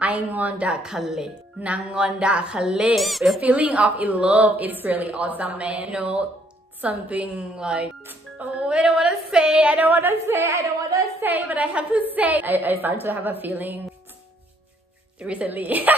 I ngonda kale. Nangonda kale. The feeling of in love is really awesome, man. You know, something like Oh, I don't want to say, I don't want to say, I don't want to say, but I have to say. I, I start to have a feeling recently.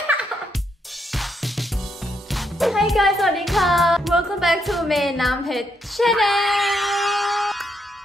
Hi guys, สวัสดีค่ะ Welcome back to เมน้ำเพชร channel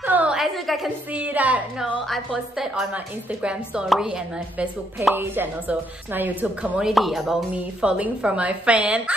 so as you guys can see that you know I posted on my Instagram story and my Facebook page and also my YouTube community about me falling for my fan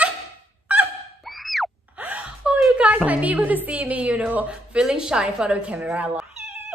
Oh you guys might be able to see me you know feeling shy in front of the camera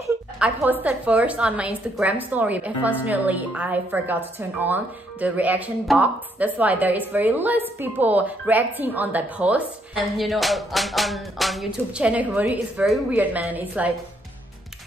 I posted first on my Instagram story. Unfortunately, I forgot to turn on the reaction box. That's why there is very less people reacting on that post. And you know, on, on, on YouTube channel community, it's very weird, man. It's like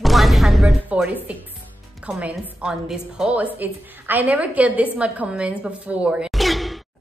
146 comments on this post. It's I never get this much comments before.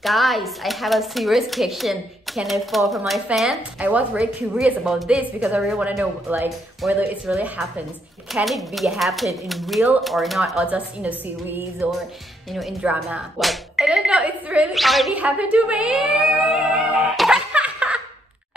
Guys, I have a serious question. Can I fall for my fan? I was very curious about this because I really want to know like whether it really happens. Can it be happen in real or not or just in a series or you know in drama? But I don't know, it's really already happened to me.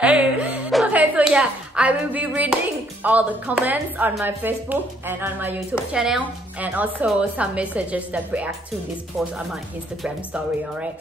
Okay, so yeah, I will be reading all the comments on my Facebook and on my YouTube channel and also some messages that react to this post on my Instagram story, alright?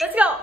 Let's go!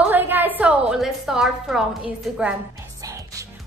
Okay guys, so let's start from Instagram.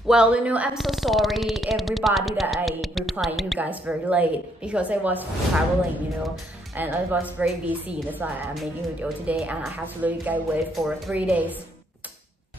Well, you know, I'm so sorry everybody that I reply you guys very late because I was traveling, you know, and I was very busy. That's why I'm making a video today and I have to let you guys wait for three days.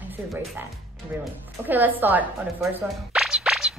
I feel very sad, really. Okay, let's start on the first one.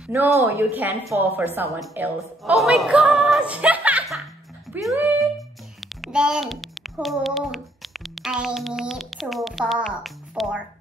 No, you can't fall for someone else. Oh my oh. gosh! really? Then whom I need to fall for.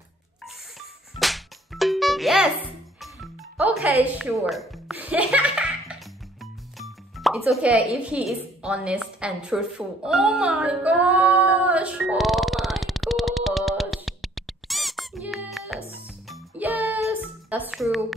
Yes. Okay, sure. it's okay if he is honest and truthful. Oh my gosh. Oh my gosh. Yes. Yes. That's true.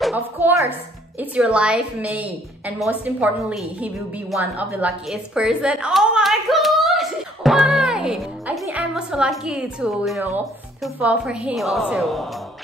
Of course. It's your life, May. And most importantly, he will be one of the luckiest person. Oh my gosh! Why? I think I'm also lucky to, you know, to fall for him also.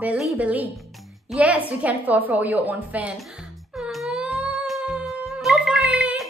Belly, belly. Yes, you can fall for your own fan. Mm, Go for it,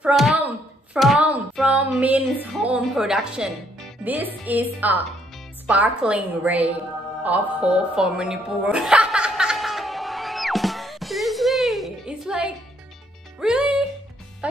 from, from, from Min's Home Production. This is a sparkling ray of hope for Manipur.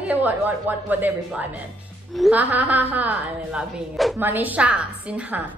Okay, what, what, what, what they reply, man? Ha ha ha ha, I'm laughing. Manisha Sinha,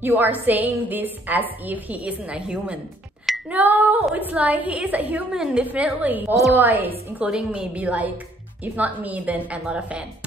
you are saying this as if he isn't a human. No, it's like he is a human, definitely. Boys, including me, be like, if not me, then I'm not a fan.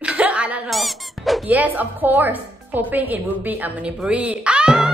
I don't know. Yes, of course. Hoping it would be a Manipuri. Ah!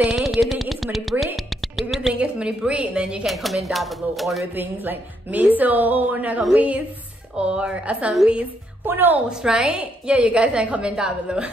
Think? You think it's Manipuri? If you think it's Manipuri, then you can comment down below. all your things like Mizo, Nagamis, or Assamese. Who knows, right? Yeah, you guys can comment down below.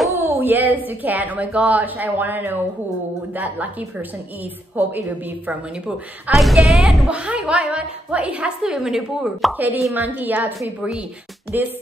Ooh, yes, you can. Oh my gosh, I wanna know who that lucky person is. Hope it will be from Manipur. Again, why, why, why? Why it has to be Manipur? KD Mankiya Tripuri. This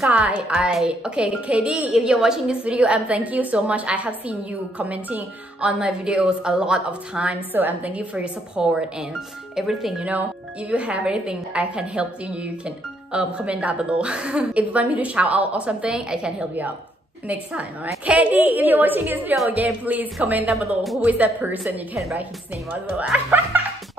guy, I, okay, KD, if you're watching this video, um, thank you so much. I have seen you commenting on my videos a lot of times. So um, thank you for your support and everything, you know. If you have anything I can help you, you can um, comment down below. if you want me to shout out or something, I can help you out next time, alright? Candy, if you're watching this video again, please comment down below who is that person. You can write his name also.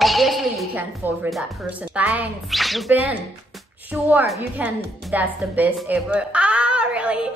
Obviously, you can fall for that person. Thanks, Ruben. Sure, you can. That's the best ever. Ah, really?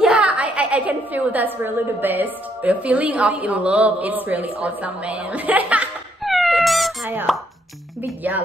Yeah, I, I, I can feel that's really the best. The feeling of in love, it's really awesome, man. Hiya, Vidya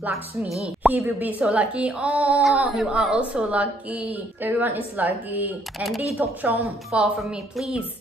Lakshmi. He will be so lucky. Oh, you are also lucky. Everyone is lucky. Andy Tokchong, fall for me, please.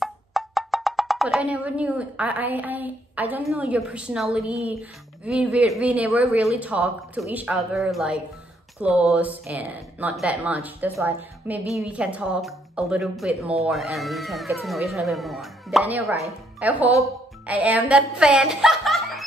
But I never knew. I I I, I don't know your personality. We, we we never really talk to each other like close and not that much. That's why maybe we can talk a little bit more and we can get to know each other more. Daniel, right? I hope I am that fan.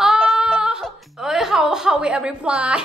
Oh, oh, how how we reply?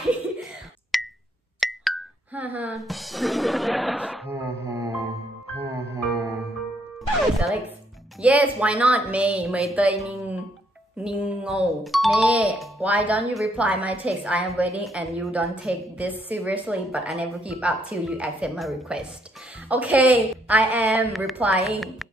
Yes, Alex. Yes, why not? May, May Tây Ninh Ningo. May, why don't you reply my text? I am waiting and you don't take this seriously, but I never give up till you accept my request. Okay, I am replying.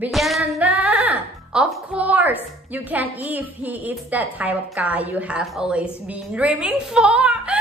Brianna! Of course, you can if he is that type of guy you have always been dreaming for.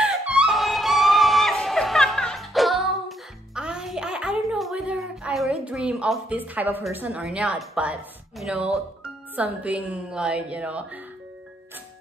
Of this type of person or not, but you know, something like you know.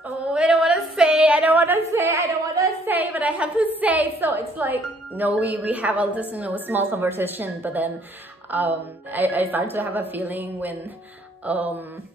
Oh, I don't want to say, I don't want to say, I don't want to say, but I have to say. So it's like, you know, we, we have all this, you know, small conversation, but then um, I, I start to have a feeling when um,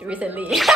recently.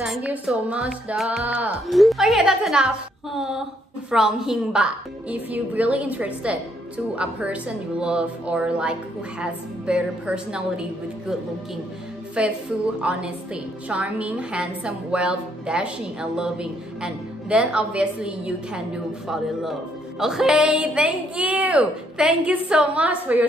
Thank you so much, da. Okay, that's enough. From Hingba. If you're really interested to a person you love or like who has better personality with good looking, faithful, honesty, charming, handsome, wealth, dashing, and loving, and then obviously you can do fall in love. Okay, thank you. Thank you so much for your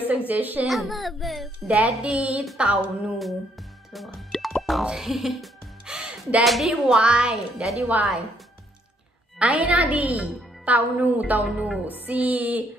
suggestion. Daddy Tao Nu. Daddy Y. Daddy Y. Aina D. Tao Nu, Tao Nu. Si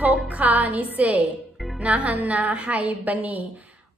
ทุกคานิเซนาฮันนาไฮบันี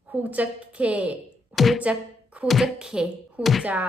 ฮูจักเคฮูจักฮูจักเคฮูจา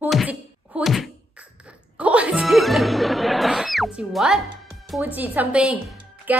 ฮูจิฮูจิฮูจิฮูจิ what ฮูจิ something ไก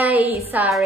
ซาเร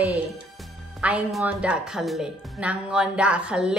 ไองอนดาคาเลนางงอนดาคาเล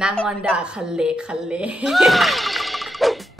นางงอนดาคาเลคาเล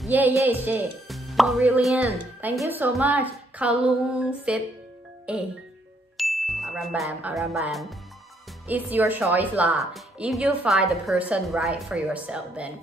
เย่เย่เช่ Maurelian thank you so much คาลุงเซต A. Arambam, Arambam. It's your choice lah. If you find the person right for yourself, then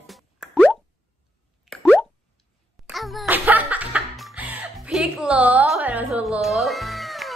Pick love and also love.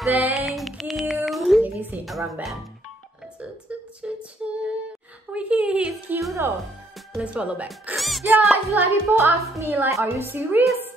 Thank you. Let me see. Arambam. We he, he's cute though. Let's follow back. Yeah, like people ask me like, are you serious?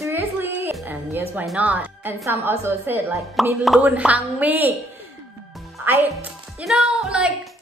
Seriously? And yes, why not? And some also said like, Milun Hangmi. I, you know, like,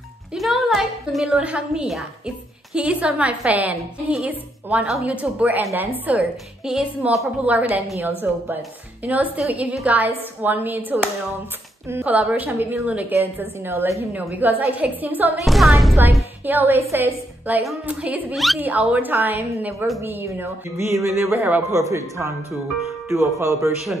you know, like Milun Hangmi, yeah. It's he is not my fan. He is one of YouTuber and dancer. He is more popular than me also, but you know, still, if you guys want me to, you know, mm, collaboration with Milun again, just you know, let him know because I text him so many times. Like he always says, like mm, he's busy our time, never be, you know. We will never have a perfect time to do a collaboration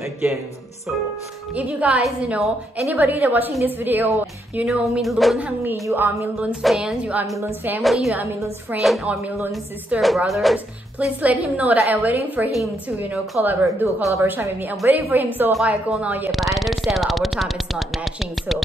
again. So if you guys, you know, anybody that watching this video, you know Milun Hangmi, you are Milun's fans, you are Milun's family, you are Milun's friend or Milun's sister, brothers, please let him know that I'm waiting for him to, you know, collaborate, do a collaboration with me. I'm waiting for him, so I go now yet, but I understand our time is not matching, so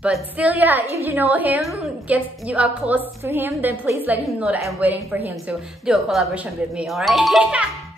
but still, yeah, if you know him, get you are close to him, then please let him know that I'm waiting for him to do a collaboration with me, alright?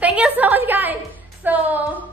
Thank you so much, guys. So,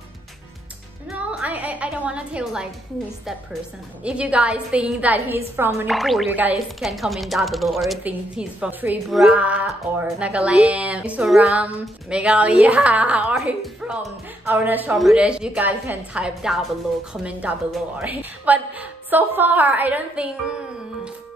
no, I, I, I don't want to tell like who is that person. If you guys think that he's from Manipur, you guys can comment down below or think he's from Tripura or Nagaland, Mizoram, Meghalaya or he's from Arunachal Pradesh. You guys can type down below, comment down below? But so far, I don't think,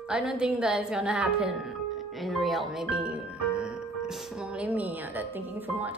I don't think that is gonna happen in real. Maybe mm, only me that thinking so much.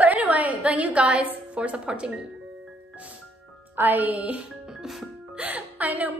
But anyway, thank you guys for supporting me. I I know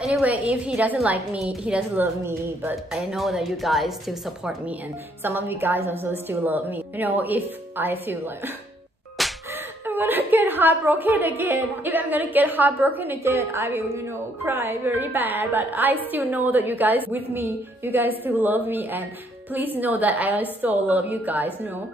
Anyway, if he doesn't like me, he doesn't love me, but I know that you guys still support me and some of you guys also still love me. You know, if I feel like I'm gonna get heartbroken again. If I'm gonna get heartbroken again, I will, you know, cry very bad. But I still know that you guys with me, you guys still love me and please know that I still love you guys, you know.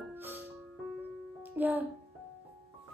Yeah.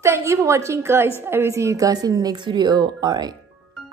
Thank you for watching guys. I will see you guys in the next video. Alright.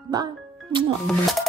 Bye.